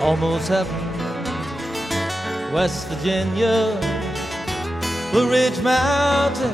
almost heaven. West Virginia, Blue Ridge Mountain,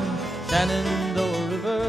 Shenandoah River.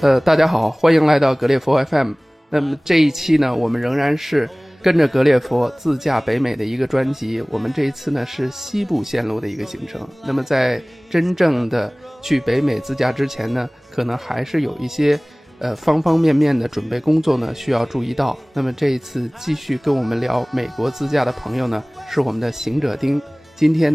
呃，大家好，欢迎来到格列佛 FM。那么这一期呢，我们仍然是跟着格列佛自驾北美的一个专辑。我们这一次呢是西部线路的一个行程。那么在真正的去北美自驾之前呢，可能还是有一些呃方方面面的准备工作呢需要注意到。那么这一次继续跟我们聊美国自驾的朋友呢，是我们的行者丁。今天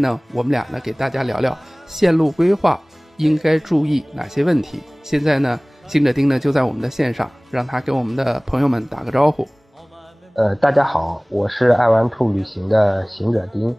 呢，我们俩呢给大家聊聊线路规划应该注意哪些问题。现在呢。行者丁呢就在我们的线上，让他跟我们的朋友们打个招呼。呃，大家好，我是爱玩兔旅行的行者丁。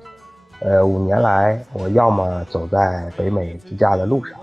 呃，五年来，我要么走在北美自驾的路上，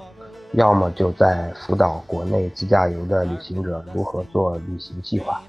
要么就在辅导国内自驾游的旅行者如何做旅行计划，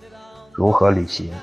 如何旅行。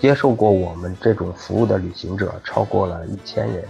接受过我们这种服务的旅行者超过了一千人，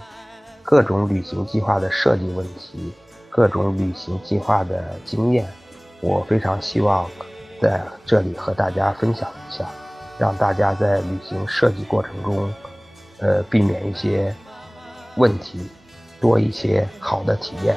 各种旅行计划的设计问题，各种旅行计划的经验。我非常希望在这里和大家分享一下，让大家在旅行设计过程中，呃，避免一些问题，多一些好的体验。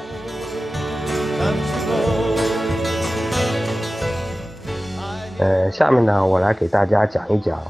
呃，下面呢，我来给大家讲一讲，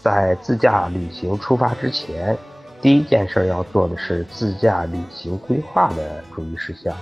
在自驾旅行出发之前，第一件事要做的是自驾旅行规划的注意事项。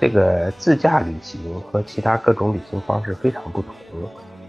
这个自驾旅行和其他各种旅行方式非常不同。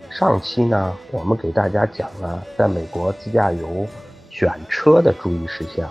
上期呢，我们给大家讲了在美国自驾游选车的注意事项，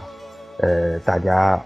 呃，大家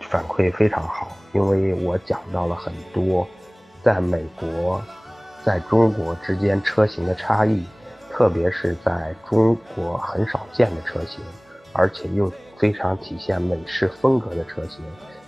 反馈非常好，因为我讲到了很多在美国、在中国之间车型的差异，特别是在中国很少见的车型，而且又非常体现美式风格的车型。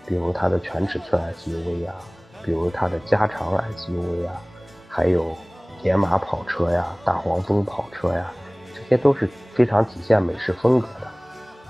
比如它的全尺寸 SUV 啊，比如它的加长 SUV 啊，还有野马跑车呀、大黄蜂跑车呀，这些都是非常体现美式风格的。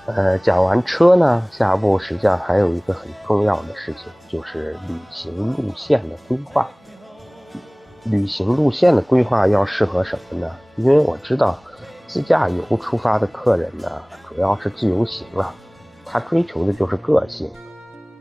呃，讲完车呢，下一步实际上还有一个很重要的事情，就是旅行路线的规划。旅行路线的规划要适合什么呢？因为我知道，自驾游出发的客人呢，主要是自由行了，他追求的就是个性。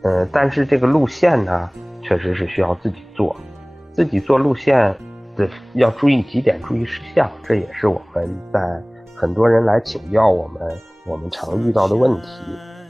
呃，但是这个路线呢，确实是需要自己做，自己做路线的要注意几点注意事项，这也是我们在很多人来请教我们，我们常遇到的问题，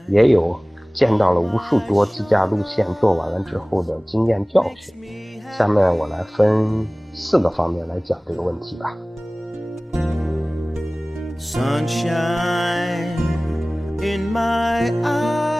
也有见到了无数多自驾路线做完了之后的经验教训。下面我来分四个方面来讲这个问题吧。Sunshine in my eyes.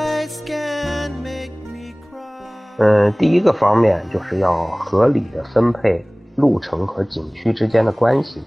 嗯，第一个方面就是要合理的分配路程和景区之间的关系，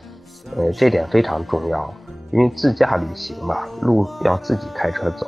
呃，这点非常重要，因为自驾旅行嘛，路要自己开车走，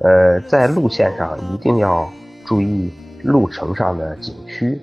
呃，在路线上一定要注意路程上的景区，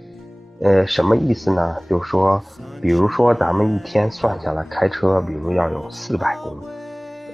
呃，什么意思呢？就是说，比如说咱们一天算下来开车，比如要有四百公里，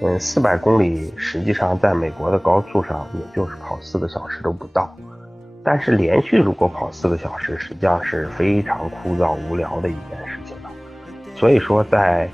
嗯，四百公里实际上在美国的高速上，也就是跑四个小时都不到。但是连续如果跑四个小时，实际上是非常枯燥无聊的一件事情了。所以说，在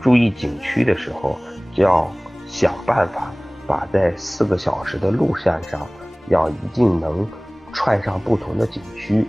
注意景区的时候，就要想办法把在四个小时的路线上，要一定能串上不同的景区。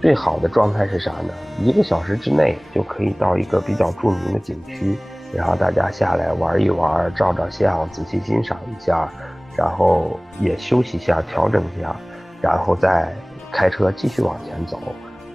最好的状态是啥呢？一个小时之内就可以到一个比较著名的景区，然后大家下来玩一玩，照照相，仔细欣赏一下，然后也休息一下，调整一下。然后再开车继续往前走，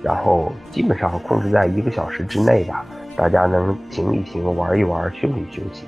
然后基本上控制在一个小时之内吧，大家能停一停、玩一玩、休息休息，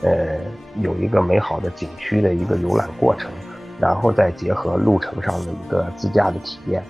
呃，有一个美好的景区的一个游览过程，然后再结合路程上的一个自驾的体验，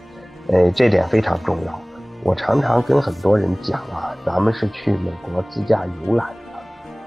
呃，这点非常重要。我常常跟很多人讲啊，咱们是去美国自驾游览的，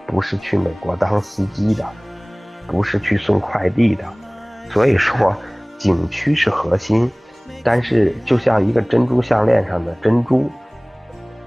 不是去美国当司机的，不是去送快递的，所以说。景区是核心，但是就像一个珍珠项链上的珍珠，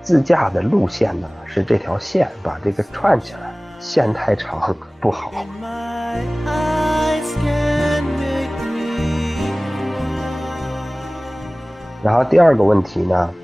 自驾的路线呢是这条线，把这个串起来，线太长不好。然后第二个问题呢，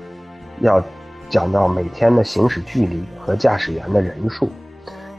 要讲到每天的行驶距离和驾驶员的人数。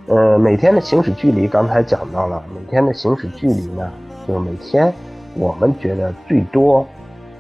呃，每天的行驶距离刚才讲到了，每天的行驶距离呢，就每天我们觉得最多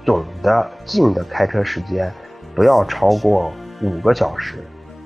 总的近的开车时间不要超过五个小时，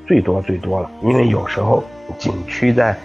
最多最多了。因为有时候景区在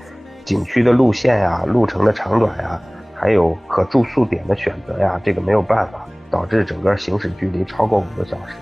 景区的路线呀、路程的长短呀，还有可住宿点的选择呀，这个没有办法导致整个行驶距离超过五个小时，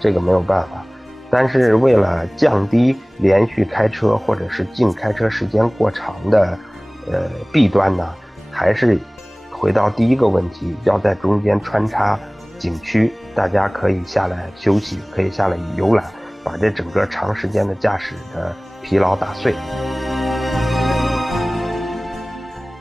这个没有办法。但是为了降低连续开车或者是净开车时间过长的，呃弊端呢，还是回到第一个问题，要在中间穿插景区，大家可以下来休息，可以下来游览，把这整个长时间的驾驶的疲劳打碎。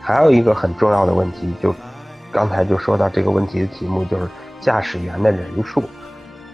还有一个很重要的问题，就刚才就说到这个问题的题目，就是驾驶员的人数。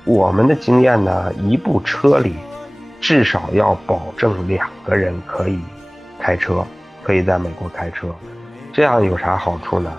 我们的经验呢，一部车里至少要保证两个人可以开车，可以在美国开车。这样有啥好处呢？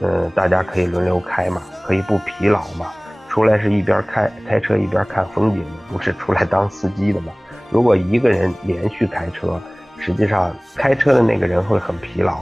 呃，大家可以轮流开嘛，可以不疲劳嘛。出来是一边开开车一边看风景，不是出来当司机的嘛。如果一个人连续开车，实际上开车的那个人会很疲劳，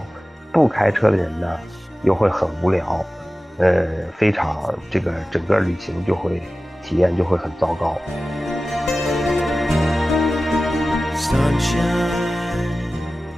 不开车的人呢又会很无聊，呃，非常这个整个旅行就会。体验就会很糟糕。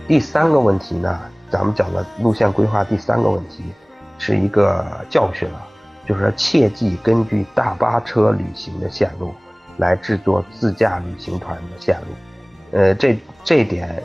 第三个问题呢，咱们讲的路线规划第三个问题，是一个教训了，就是说切记根据大巴车旅行的线路来制作自驾旅行团的线路。呃，这这点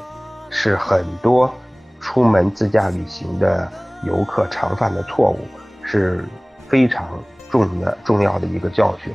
是很多出门自驾旅行的游客常犯的错误，是非常重的重要的一个教训。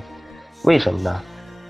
为什么呢？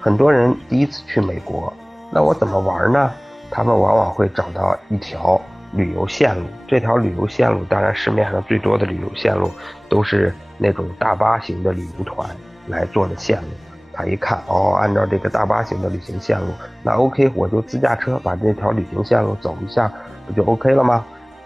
很多人第一次去美国，那我怎么玩呢？他们往往会找到一条旅游线路。这条旅游线路，当然市面上最多的旅游线路都是那种大巴型的旅游团来做的线路。他一看，哦，按照这个大巴型的旅行线路，那 OK，我就自驾车把这条旅行线路走一下，不就 OK 了吗？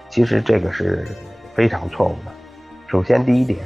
其实这个是非常错误的。首先，第一点。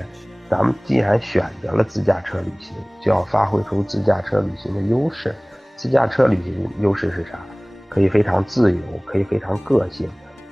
咱们既然选择了自驾车旅行，就要发挥出自驾车旅行的优势。自驾车旅行优势是啥？可以非常自由，可以非常个性，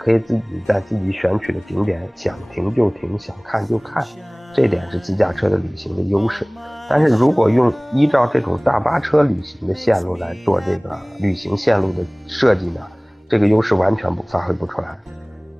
可以自己在自己选取的景点想停就停，想看就看。这点是自驾车的旅行的优势。但是如果用依照这种大巴车旅行的线路来做这个旅行线路的设计呢，这个优势完全不发挥不出来。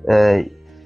呃，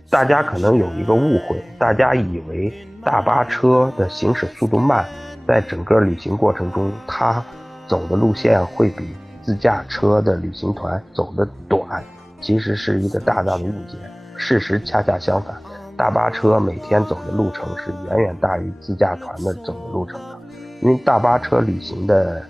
大家可能有一个误会，大家以为。大巴车的行驶速度慢，在整个旅行过程中，它走的路线会比自驾车的旅行团走的短，其实是一个大大的误解。事实恰恰相反，大巴车每天走的路程是远远大于自驾团的走的路程的。因为大巴车旅行的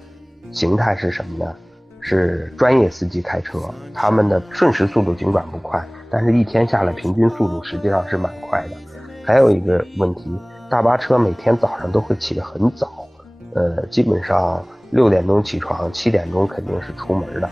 形态是什么呢？是专业司机开车，他们的瞬时速度尽管不快，但是一天下来平均速度实际上是蛮快的。还有一个问题，大巴车每天早上都会起得很早，呃，基本上六点钟起床，七点钟肯定是出门的，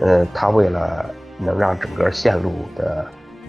呃，他为了能让整个线路的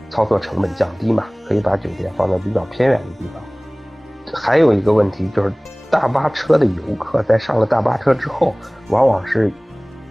操作成本降低嘛，可以把酒店放在比较偏远的地方。还有一个问题就是，大巴车的游客在上了大巴车之后，往往是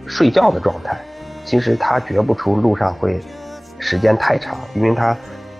睡觉的状态，其实他觉不出路上会时间太长，因为他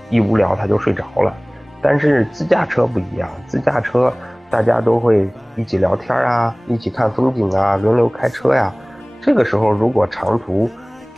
一无聊他就睡着了。但是自驾车不一样，自驾车大家都会一起聊天啊，一起看风景啊，轮流开车呀。这个时候如果长途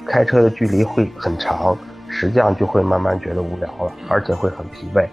开车的距离会很长，实际上就会慢慢觉得无聊了，而且会很疲惫。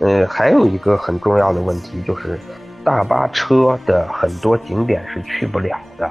呃，还有一个很重要的问题就是，大巴车的很多景点是去不了的。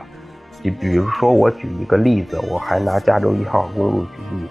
就比如说我举一个例子，我还拿加州一号公路举例子。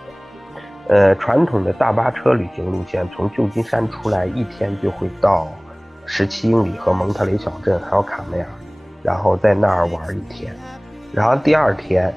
呃，传统的大巴车旅行路线，从旧金山出来一天就会到十七英里和蒙特雷小镇，还有卡梅尔，然后在那儿玩一天，然后第二天，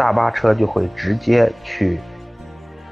大巴车就会直接去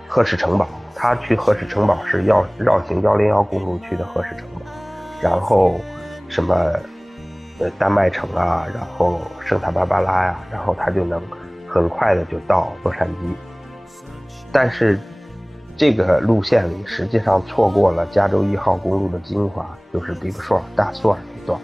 赫氏城堡。他去赫氏城堡是要绕行幺零幺公路去的赫氏城堡，然后什么呃丹麦城啊，然后圣塔芭芭拉呀，然后他就能很快的就到洛杉矶，但是。这个路线里实际上错过了加州一号公路的精华，就是 Big Shore 大索尔那段。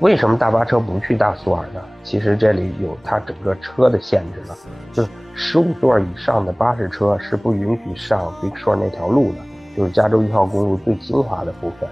为什么大巴车不去大苏尔呢？其实这里有它整个车的限制了，就是十五座以上的巴士车是不允许上 Big Shore 那条路的，就是加州一号公路最精华的部分。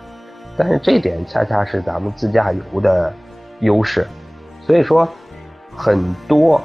但是这点恰恰是咱们自驾游的优势，所以说很多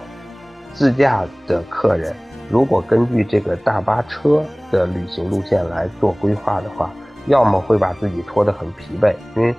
自驾的客人如果根据这个大巴车的旅行路线来做规划的话，要么会把自己拖得很疲惫，因为。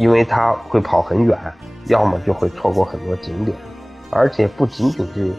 因为他会跑很远，要么就会错过很多景点，而且不仅仅是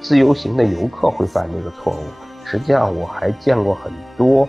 自由行的游客会犯这个错误，实际上我还见过很多，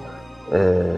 呃，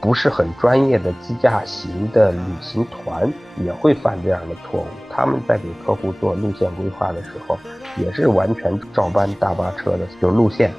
不是很专业的自驾行的旅行团也会犯这样的错误。他们在给客户做路线规划的时候，也是完全照搬大巴车的就路线，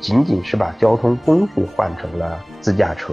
仅仅是把交通工具换成了自驾车，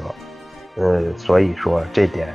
呃，所以说这点。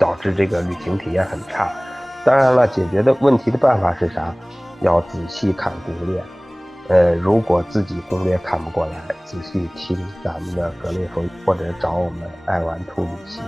导致这个旅行体验很差。当然了，解决的问题的办法是啥？要仔细看攻略。呃，如果自己攻略看不过来，仔细听咱们的格列佛，或者找我们爱玩兔旅行。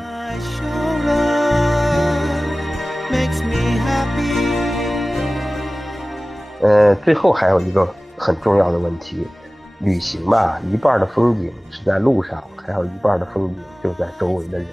呃，最后还有一个很重要的问题，旅行嘛，一半的风景是在路上，还有一半的风景就在周围的人。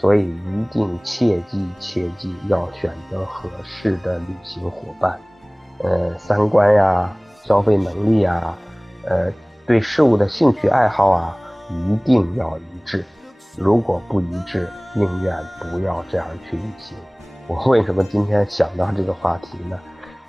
所以一定切记切记要选择合适的旅行伙伴，呃，三观呀、消费能力呀、呃，对事物的兴趣爱好啊，一定要一致。如果不一致，宁愿不要这样去旅行。我为什么今天想到这个话题呢？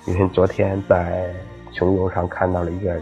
因为昨天在穷游上看到了一个，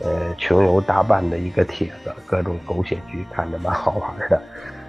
呃，穷游大半的一个帖子，各种狗血剧，看着蛮好玩的，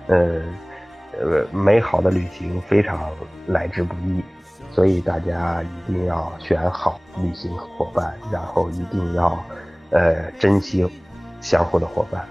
呃。呃，美好的旅行非常来之不易，所以大家一定要选好旅行伙伴，然后一定要呃珍惜相互的伙伴。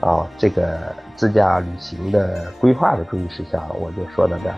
啊，这个自驾旅行的规划的注意事项，我就说到这儿。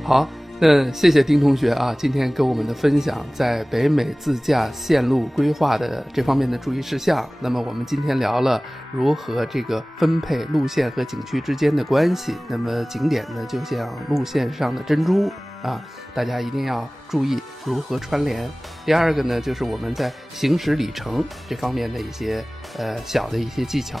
好。嗯，谢谢丁同学啊，今天跟我们的分享，在北美自驾线路规划的这方面的注意事项。那么我们今天聊了如何这个分配路线和景区之间的关系。那么景点呢，就像路线上的珍珠啊，大家一定要注意如何串联。第二个呢，就是我们在行驶里程这方面的一些呃小的一些技巧，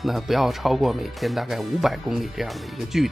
那不要超过每天大概五百公里这样的一个距离。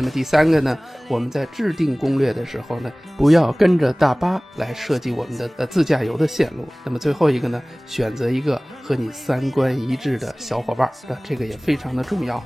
那么第三个呢，我们在制定攻略的时候呢，不要跟着大巴来设计我们的呃自驾游的线路。那么最后一个呢，选择一个和你三观一致的小伙伴，那这个也非常的重要。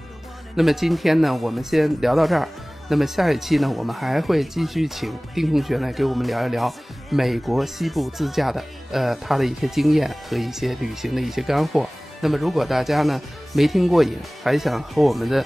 那么今天呢，我们先聊到这儿。那么下一期呢，我们还会继续请丁同学来给我们聊一聊美国西部自驾的呃他的一些经验和一些旅行的一些干货。那么如果大家呢没听过瘾，还想和我们的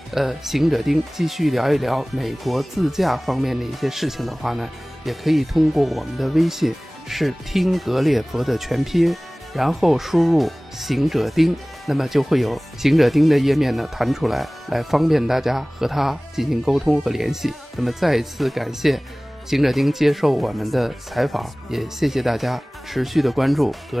呃，行者丁继续聊一聊美国自驾方面的一些事情的话呢，也可以通过我们的微信，是听格列佛的全拼，然后输入行者丁，那么就会有行者丁的页面呢弹出来，来方便大家和他进行沟通和联系。那么再一次感谢行者丁接受我们的采访，也谢谢大家持续的关注格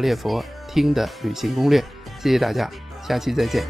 列佛听的旅行攻略，谢谢大家，下期再见。